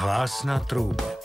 Hlásna trúba.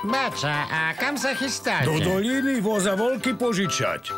Bača, a kam sa chystáte? Do doliny voza voľky požičať.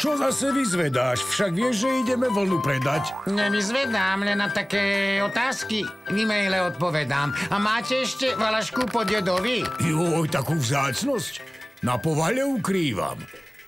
Čo zase vyzvedáš? Však vieš, že ideme vlnu predať. Nevyzvedám, len na také otázky v e-maile odpovedám. A máte ešte valašku po dedovi? Joj, takú vzácnosť. Na povale ukrývam.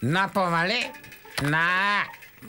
Na povale? Na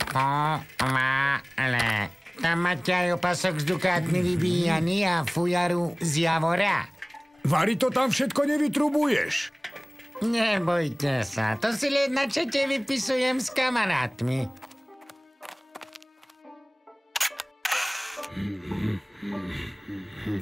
povale. Tam máte aj opasok s dukátmi vybíjaný a fujaru z javora. Vary to tam všetko nevytrubuješ. Nebojte sa, to si len na čete vypisujem s kamarátmi.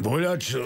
Voľač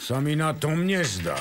sa mi na tom nezdá.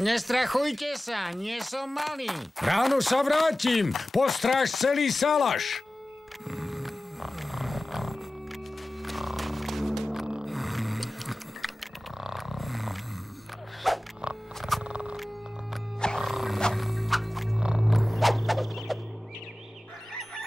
Nestrachujte sa, nie som malý. Ráno sa vrátim, postráž celý salaš.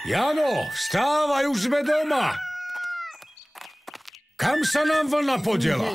Jano, vstávaj, už sme doma. Kam sa nám vlna podela?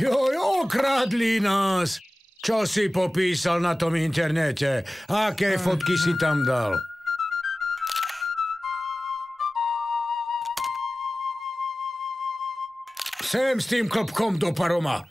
Joj, okradli nás. Čo si popísal na tom internete? Aké fotky si tam dal? Sem s tým klopkom do paroma.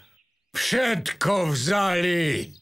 Všetko vzali.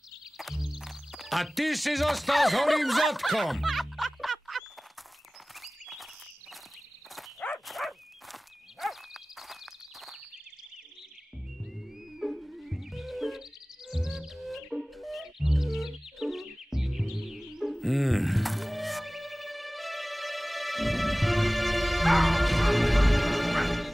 A ty si zostal s holým zadkom.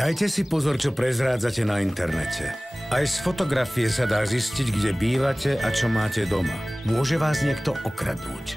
Dajte si pozor, čo prezrádzate na internete. Aj z fotografie sa dá zistiť, kde bývate a čo máte doma. Môže vás niekto okradnúť.